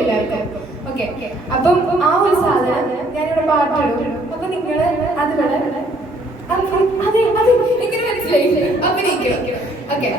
എല്ലാവർക്കും. അപ്പം ആ ഒരു സാധനം ഞാനിവിടെ പാട്ടിടും അപ്പൊ നിങ്ങൾ അതുപോലെ അതെ അതെ ഇങ്ങനെ മനസ്സിലായി അഭിനയിക്കും ഓക്കെ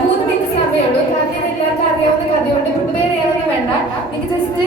മൂന്ന് മിനിറ്റ് സമയമുള്ളൂ കാരണം എല്ലാവർക്കും അറിയാവുന്ന കഥയുണ്ട് പ്രിപ്പയർ ചെയ്യാനൊന്നും വേണ്ട. എനിക്ക് ജസ്റ്റ്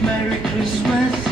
Merry Christmas.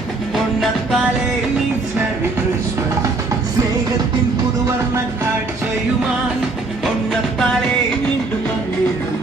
கரத்தாலே மீன்ஸ் மேரி கிறிஸ்மஸ் ஸ்நேகத்தின் புதுவர்ண காட்சியுமாய் ஒன்னத்தாலே மீண்டும் வந்திருந்த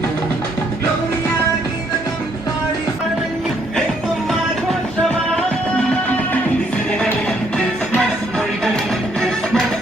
Christmas,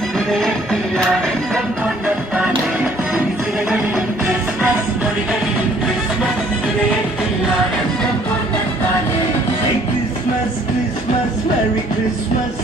Christmas, Merry Christmas.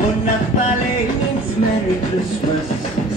പൊന്നത്താലെ means Merry Christmas.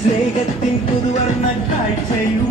സ്നേഹത്തിൻ പുതുവർണ്ണ കാഴ്ചയും